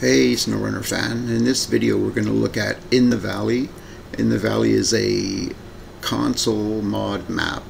Hey SnowRunner fan, in this video we're going to look at In the Valley. In the Valley is a console mod map.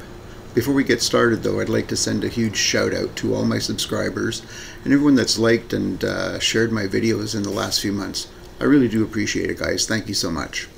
Before we get started though, I'd like to send a huge shout out to all my subscribers and everyone that's liked and uh, shared my videos in the last few months. I really do appreciate it guys, thank you so much.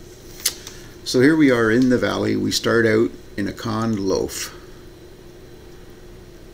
So here we are in the valley, we start out in a con loaf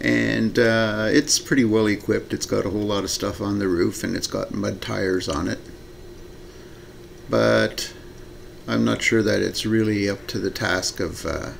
and uh, it's pretty well equipped. It's got a whole lot of stuff on the roof and it's got mud tires on it. But I'm not sure that it's really up to the task of uh,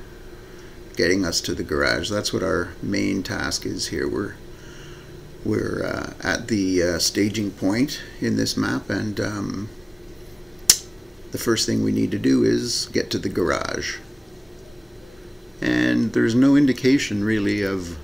getting us to the garage. That's what our main task is here. We're we're uh, at the uh, staging point in this map and um, the first thing we need to do is get to the garage. And there's no indication really of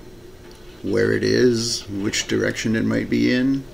where it is, which direction it might be in,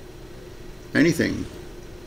anything.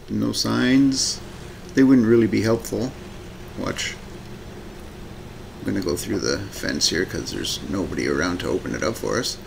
No signs. They wouldn't really be helpful. Watch. I'm going to go through the fence here because there's nobody around to open it up for us.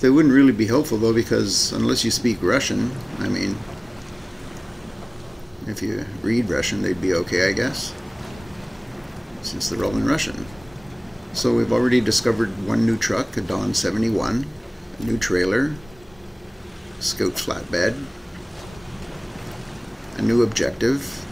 They wouldn't really be helpful though because unless you speak Russian, I mean, if you read Russian they'd be okay I guess, since they're all in Russian. So we've already discovered one new truck, a Don 71 new trailer, scout flatbed, a new objective,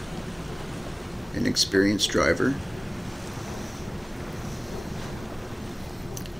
an experienced driver,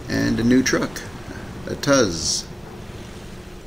and a new truck, a Tuz.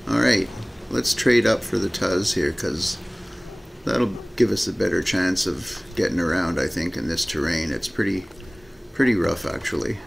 Alright, let's trade up for the Tuz here because that'll give us a better chance of getting around I think in this terrain. It's pretty pretty rough actually.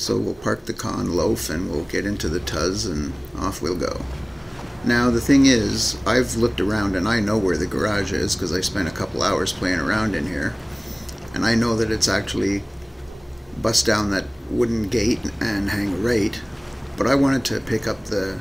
So we'll park the con loaf and we'll get into the Tuz and off we'll go. Now the thing is, I've looked around and I know where the garage is because I spent a couple hours playing around in here. And I know that it's actually bust down that wooden gate and hang right. But I wanted to pick up the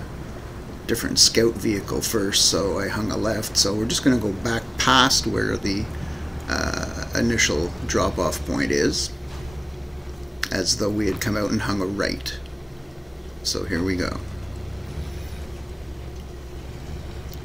different scout vehicle first, so I hung a left. So we're just going to go back past where the uh, initial drop-off point is as though we had come out and hung a right. So here we go.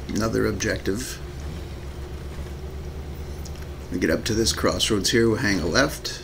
Another objective. We get up to this crossroads here, we hang a left.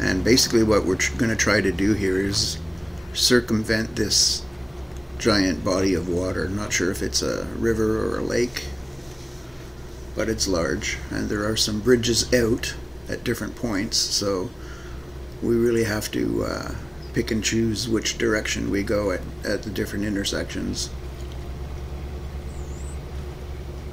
And basically what we're going to try to do here is circumvent this giant body of water. Not sure if it's a river or a lake but it's large and there are some bridges out at different points so we really have to uh, pick and choose which direction we go at, at the different intersections.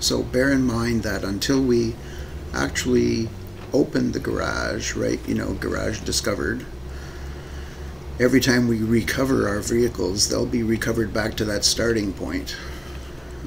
So bear in mind that until we actually open the garage, right, you know, garage discovered, every time we recover our vehicles, they'll be recovered back to that starting point.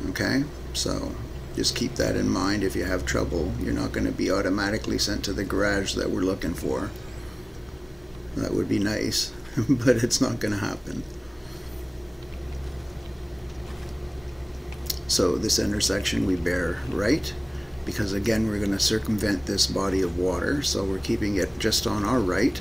Okay? So just keep that in mind. If you have trouble, you're not going to be automatically sent to the garage that we're looking for. That would be nice, but it's not going to happen. So this intersection we bear right because again we're going to circumvent this body of water so we're keeping it just on our right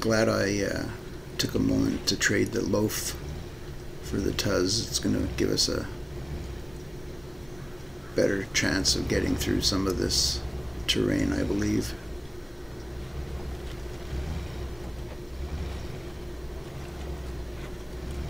glad I uh, took a moment to trade the loaf for the Tuz. It's going to give us a better chance of getting through some of this terrain, I believe.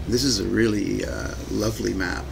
This is a really uh, lovely map.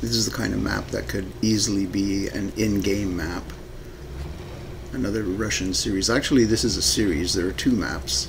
This is the kind of map that could easily be an in-game map another Russian series. Actually, this is a series. There are two maps.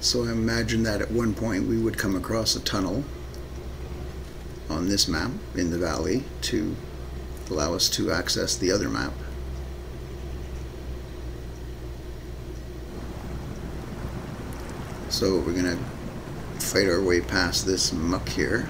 So I imagine that at one point we would come across a tunnel on this map in the valley to allow us to access the other map. So we're going to fight our way past this muck here.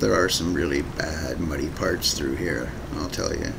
There are some really bad muddy parts through here, I'll tell you.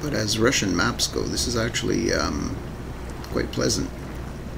But as Russian maps go, this is actually um, quite pleasant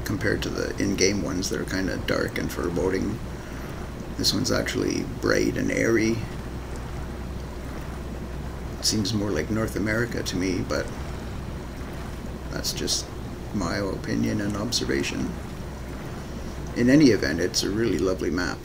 compared to the in-game ones that are kind of dark and foreboding. This one's actually bright and airy. It seems more like North America to me, but that's just my opinion and observation. In any event, it's a really lovely map.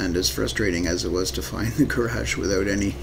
And as frustrating as it was to find the garage without any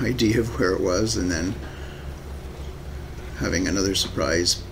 idea of where it was, and then having another surprise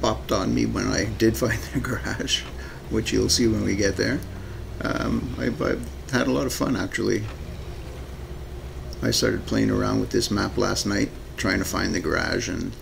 popped on me when I did find the garage, which you'll see when we get there. Um, I've, I've had a lot of fun actually. I started playing around with this map last night, trying to find the garage, and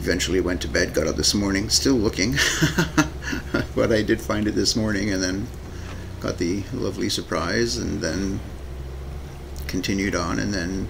eventually went to bed, got up this morning, still looking, but I did find it this morning, and then got the lovely surprise, and then continued on, and then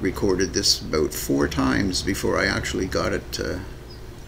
recorded this about four times before I actually got it to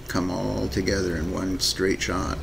come all together in one straight shot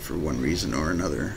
for one reason or another.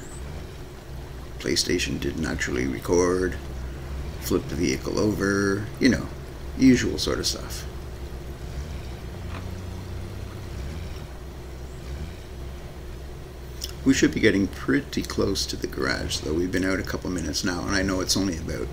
PlayStation didn't actually record, flipped the vehicle over, you know, usual sort of stuff. We should be getting pretty close to the garage, though. We've been out a couple minutes now, and I know it's only about,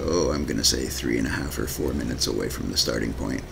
oh, I'm going to say three and a half or four minutes away from the starting point.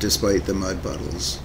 Despite the mud puddles.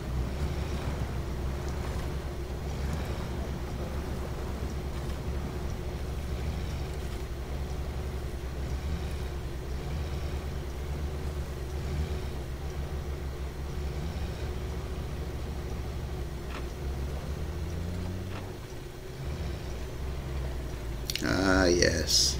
Ah, yes.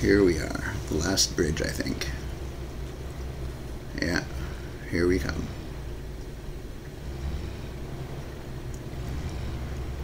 Here we are. The last bridge, I think. Yeah, here we come.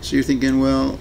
So you're thinking, well,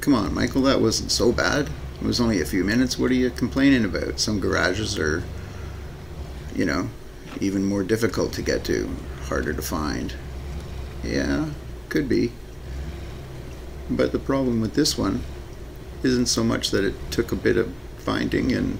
come on, Michael, that wasn't so bad. It was only a few minutes. What are you complaining about? Some garages are, you know, even more difficult to get to, harder to find. Yeah, could be. But the problem with this one isn't so much that it took a bit of finding and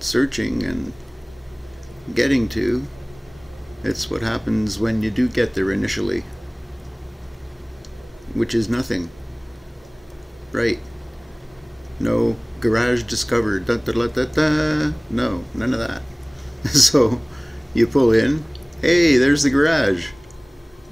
searching and getting to. It's what happens when you do get there initially, which is nothing. Right. No garage discovered. Da, da, da, da, da. No, none of that. so you pull in. Hey, there's the garage.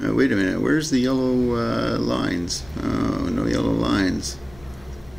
Uh, wait a minute, where's the yellow uh, lines? Oh, no yellow lines.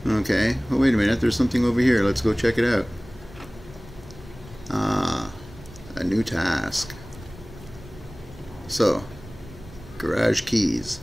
Okay, oh, wait a minute, there's something over here. Let's go check it out. Ah, a new task. So, garage keys.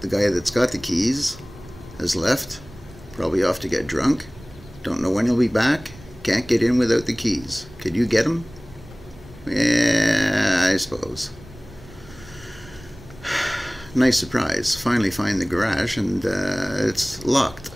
The guy that's got the keys has left, probably off to get drunk. Don't know when he'll be back. Can't get in without the keys. Could you get him? Yeah, I suppose nice surprise. Finally find the garage and uh, it's locked.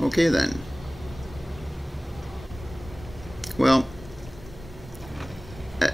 Okay then. Well, uh,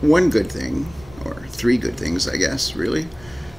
one good thing, or three good things I guess, really,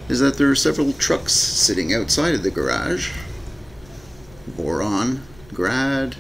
is that there are several trucks sitting outside of the garage. Voron, Grad,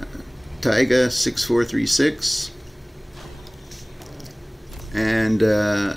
uh, Taiga 6436, and uh,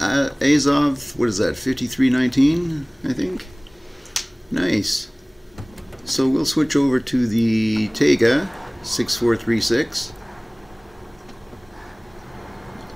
Azov, what is that, 5319, I think? Nice. So we'll switch over to the Tayga 6436.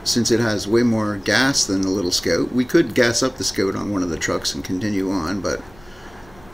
Since it has way more gas than the little Scout, we could gas up the Scout on one of the trucks and continue on, but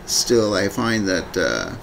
still I find that uh,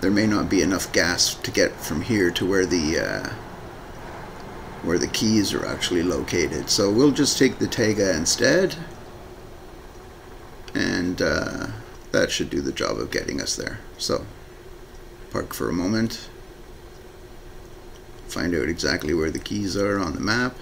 there may not be enough gas to get from here to where the uh, where the keys are actually located. So we'll just take the Tayga instead. And uh, that should do the job of getting us there. So park for a moment. Find out exactly where the keys are on the map.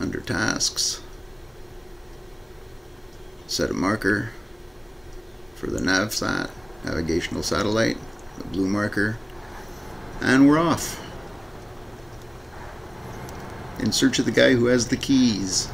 Under tasks. Set a marker for the NavSat, navigational satellite, the blue marker And we're off. In search of the guy who has the keys.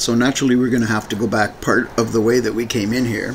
So naturally we're going to have to go back part of the way that we came in here.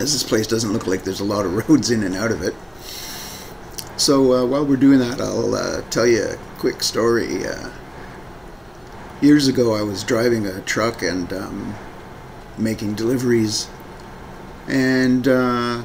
As this place doesn't look like there's a lot of roads in and out of it. So uh, while we're doing that, I'll uh, tell you a quick story. Uh, years ago, I was driving a truck and um, making deliveries, and uh,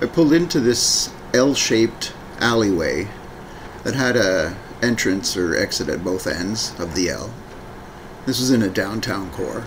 I pulled into this L-shaped alleyway that had a entrance or exit at both ends of the L. This was in a downtown core.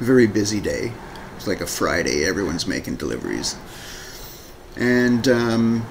Very busy day. It's like a Friday. Everyone's making deliveries. And um,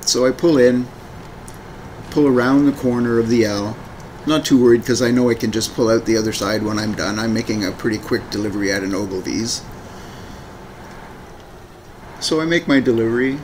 so I pull in, pull around the corner of the L. Not too worried because I know I can just pull out the other side when I'm done. I'm making a pretty quick delivery at an Ogilvy's. So I make my delivery,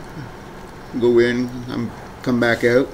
go in, I'm come back out.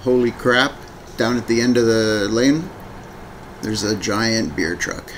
Holy crap, down at the end of the lane, there's a giant beer truck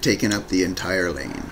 taking up the entire lane.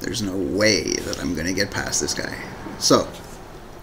There's no way that I'm going to get past this guy. So,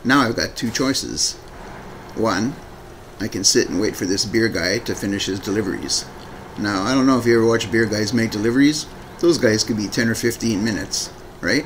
now I've got two choices. One, I can sit and wait for this beer guy to finish his deliveries. Now, I don't know if you ever watch beer guys make deliveries. Those guys could be 10 or 15 minutes, right?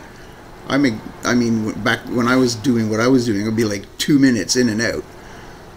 I mean, I mean, back when I was doing what I was doing, it would be like two minutes in and out.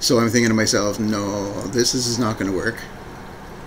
So I'm thinking to myself, no, this is not going to work.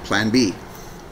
Plan B.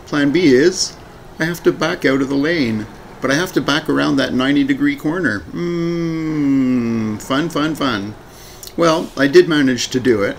Plan B is I have to back out of the lane, but I have to back around that 90 degree corner. Mmm, fun, fun, fun. Well, I did manage to do it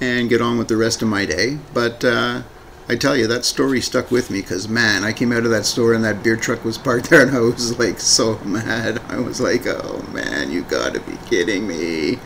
and get on with the rest of my day, but uh, I tell you, that story stuck with me because, man, I came out of that store and that beer truck was parked there and I was like so mad. I was like, oh man, you gotta be kidding me.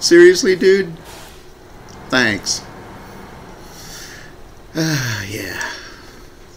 Seriously, dude? Thanks. Ah, yeah.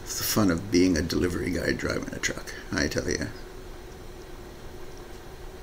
It's the fun of being a delivery guy driving a truck, I tell you.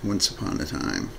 Once upon a time.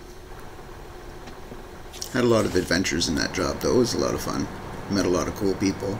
Had a lot of adventures in that job, though. It was a lot of fun. Met a lot of cool people.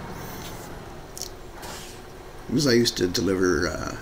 It was I used to deliver uh,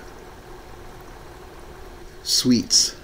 sweets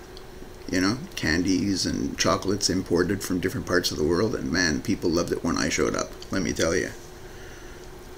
you know, candies and chocolates imported from different parts of the world. And man, people loved it when I showed up, let me tell you.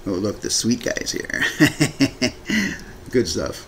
Oh, look, the sweet guys here. Good stuff.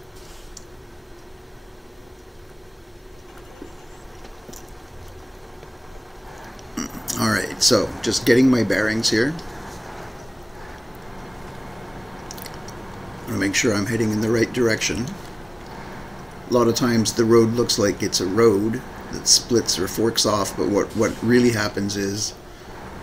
All so just getting my bearings here. I want to make sure I'm heading in the right direction a lot of times the road looks like it's a road that splits or forks off, but what, what really happens is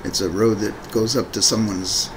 it's a road that goes up to someone's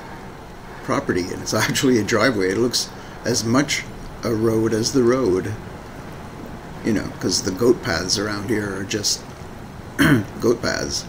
property and it's actually a driveway. It looks as much a road as the road, you know, because the goat paths around here are just goat paths.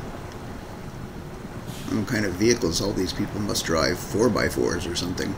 What kind of vehicles all these people must drive? 4 by 4s or something.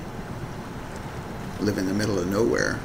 Live in the middle of nowhere.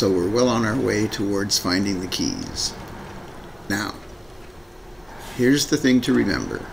So we're well on our way towards finding the keys. Here's the thing to remember.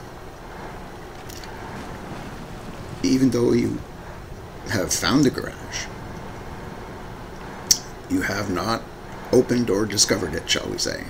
Even though you have found the garage, you have not opened or discovered it, shall we say.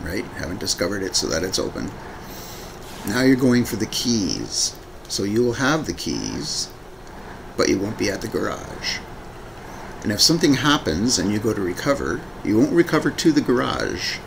Right? Haven't discovered it so that it's open. Now you're going for the keys. So you'll have the keys, but you won't be at the garage. And if something happens and you go to recover, you won't recover to the garage.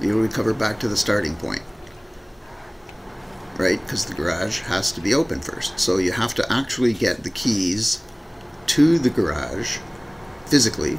You'll recover back to the starting point. Right? Because the garage has to be open first. So you have to actually get the keys to the garage physically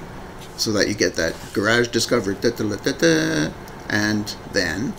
so that you get that garage discovered. Da, da, da, and then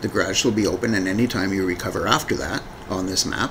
the garage will be open and anytime you recover after that on this map,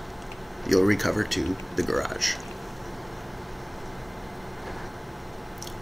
you'll recover to the garage.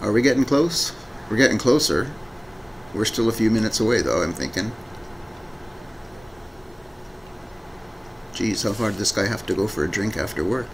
Are we getting close? We're getting closer. We're still a few minutes away, though, I'm thinking. Geez, how far did this guy have to go for a drink after work?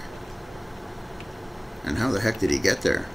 And how the heck did he get there?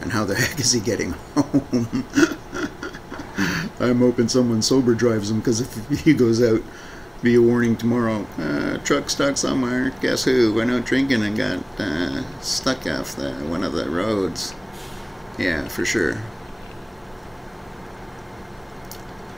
And how the heck is he getting home? I'm hoping someone sober drives him, because if he goes out, be a warning tomorrow. Uh, truck stuck somewhere. Guess who? Went out drinking and got uh, stuck off the, one of the roads. Yeah, for sure.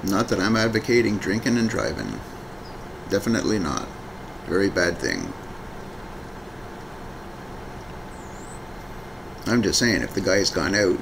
Not that I'm advocating drinking and driving. Definitely not. Very bad thing. I'm just saying, if the guy's gone out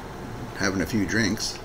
having a few drinks,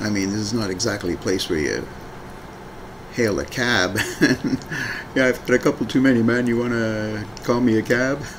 I mean, this is not exactly a place where you hail a cab. yeah, I've had a couple too many, man. You want to call me a cab?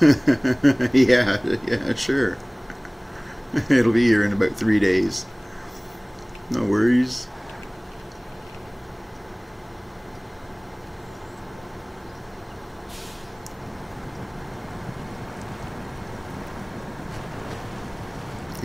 yeah, yeah, sure. It'll be here in about three days. No worries.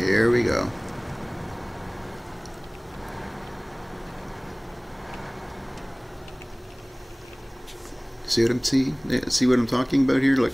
Here we go. See what I'm see? See what I'm talking about here? Like,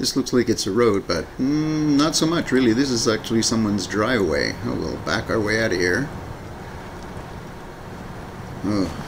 this looks like it's a road, but mm, not so much really. This is actually someone's driveway. Oh, we'll back our way out of here. Oh.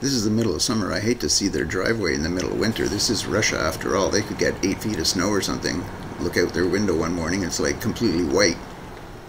This is the middle of summer. I hate to see their driveway in the middle of winter. This is Russia after all. They could get eight feet of snow or something. Look out their window one morning, it's like completely white.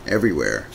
Everywhere.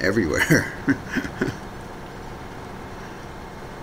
Everywhere.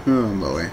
oh boy.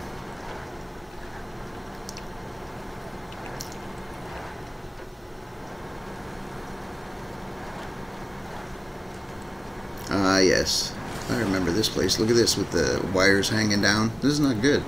Ah, yes. I remember this place. Look at this with the wires hanging down. This is not good.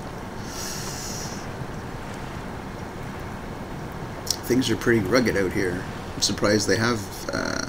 Things are pretty rugged out here. I'm surprised they have uh,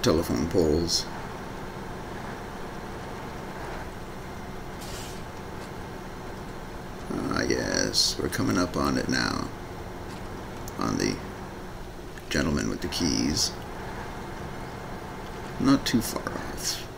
telephone poles. Ah, yes. We're coming up on it now. On the gentleman with the keys. Not too far off.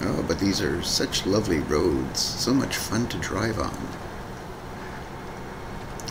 Oh, but these are such lovely roads. So much fun to drive on.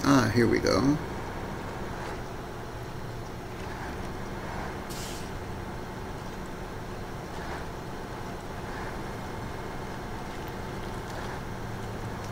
Ah, here we go.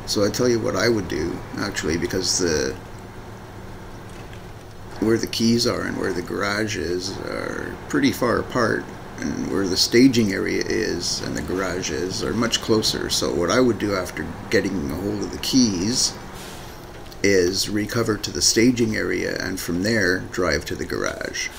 So I tell you what I would do, actually, because the where the keys are and where the garage is are pretty far apart and where the staging area is and the garage is are much closer. So what I would do after getting a hold of the keys is recover to the staging area and from there drive to the garage.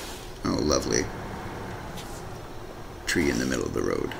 Oh, lovely. Tree in the middle of the road.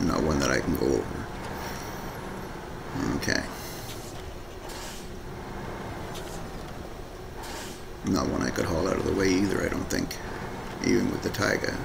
Not one that I can go over. Okay. Not one I could haul out of the way either, I don't think. Even with the Taiga.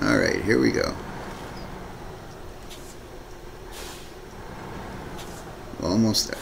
Alright, here we go. Almost there.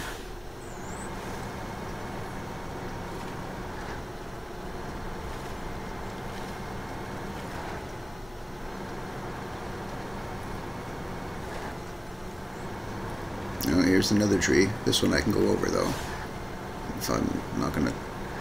Oh, here's another tree. This one I can go over though. If I'm not going to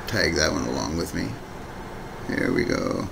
tag that one along with me. Here we go.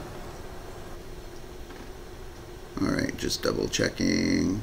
Alright, just double checking.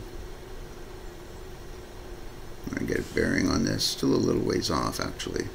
To get a bearing on this. Still a little ways off actually.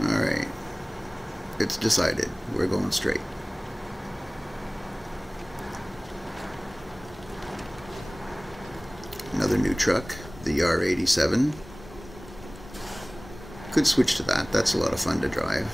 Alright. It's decided. We're going straight. Another new truck, the R87. Could switch to that. That's a lot of fun to drive.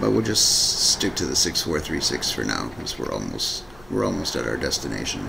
But we'll just stick to the 6436 for now, because we're almost we're almost at our destination.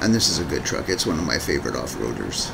And this is a good truck. It's one of my favorite off-roaders.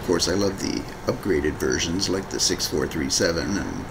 Of course, I love the upgraded versions like the 6437 and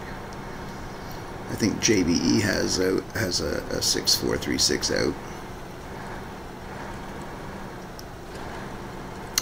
I think JBE has a, has a, a 6436 out.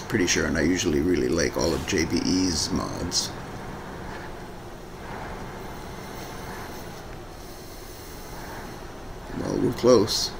Pretty sure, and I usually really like all of JBE's mods. Well, we're close.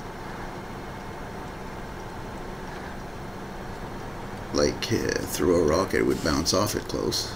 Like, uh, throw a rocket, it would bounce off it close.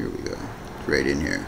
Here we go. Right in here.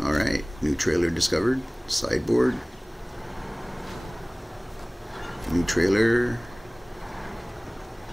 Alright, new trailer discovered. Sideboard. New trailer.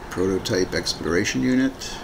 Prototype exploration unit.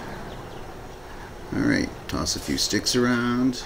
Alright, toss a few sticks around.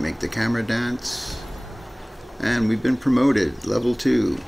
Make the camera dance. And we've been promoted, level 2.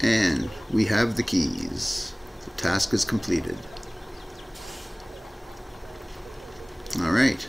And we have the keys. The task is completed. Alright.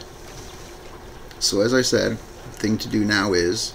So as I said, the thing to do now is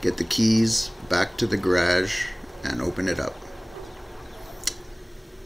get the keys back to the garage and open it up.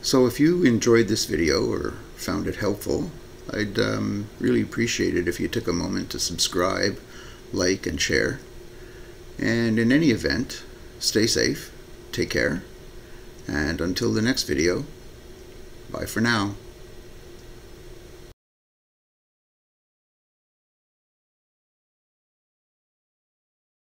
So if you enjoyed this video or found it helpful, I'd um, really appreciate it if you took a moment to subscribe like, and share. And in any event, stay safe, take care, and until the next video, bye for now.